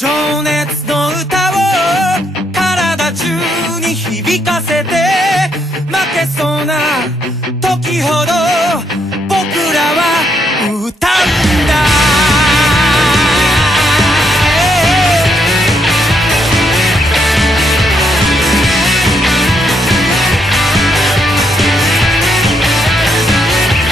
情熱の歌を体中に響かせて負けそうな時ほど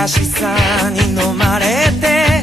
優しさに飲まれて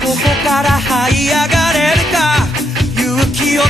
ここから這い上がれるか勇気を試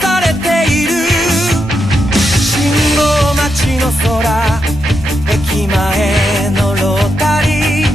されている。信号待ちの空駅前のロータリー。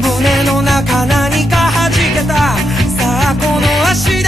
胸の中何か弾けた。さあこの足で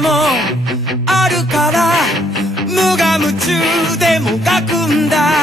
もあるから無我夢中でもがくんだ。